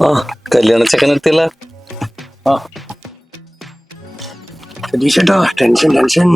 ആ കല്യാണ ചെക്കൻ എത്തിയല്ല സതീഷേട്ടാ ടെൻഷൻ ടെൻഷൻ.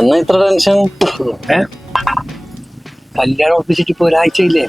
എന്നാ ഇത്ര ടെൻഷൻ? ഏ? കല്യാണം ഒപ്പിച്ചിട്ട് ഇപ്പൊ ഒരാഴ്ചയില്ലേ?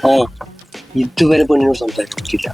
ഇതുവരെ പെണ്ണിനോട് സംസാരിച്ചിട്ടില്ല.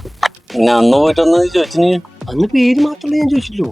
പിന്നെ അന്ന് പോയിട്ടൊന്ന് ചോദിച്ചു അന്ന് പേര് മാത്രമല്ല ഞാൻ ചോദിച്ചില്ലോ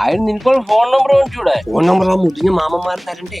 അതിന് നിനക്കൊരു ഫോൺ നമ്പർ വാങ്ങിച്ചൂടെ ഫോൺ നമ്പർ ആ മുടിഞ്ഞ മാമന്മാർ തരണ്ടേ?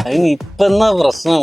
അതിന് ഇപ്പൊ എന്നാ പ്രശ്നം.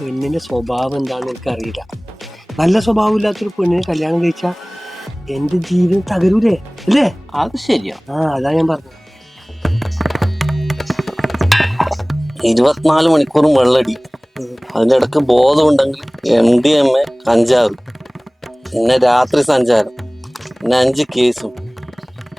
പെണ്ണിന്റെ സ്വഭാവം എന്താണെന്ന് എനിക്കറിയില്ല. നല്ല സ്വഭാവം ഇല്ലാത്തൊരു പെണ്ണിനെ കല്യാണം കഴിച്ചാൽ എന്റെ ജീവിതം തകരൂലേ? അല്ലേ? അത് ശരിയാ. ആ അതാ ഞാൻ പറഞ്ഞത്. ഇരുപത്തിനാല് മണിക്കൂറും വെള്ളടി. അതിന്റെ ഇടയ്ക്ക് ബോധമുണ്ടെങ്കിൽ എം ഡി എം എ കഞ്ചാവ് പിന്നെ രാത്രി സഞ്ചാരം. പിന്നെ അഞ്ച് കേസും.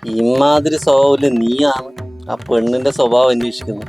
ഇമാതിരി സ്വഭാവമില്ല. നീയാണ് ആ പെണ്ണിന്റെ സ്വഭാവം അന്വേഷിക്കുന്നത്.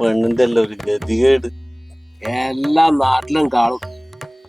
പെണ്ണിന്റെ എല്ലാം ഒരു ഗതികേട്. എല്ലാ നാട്ടിലും കാണും.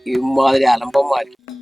ഇമാതിരി അലമ്പന്മാര്.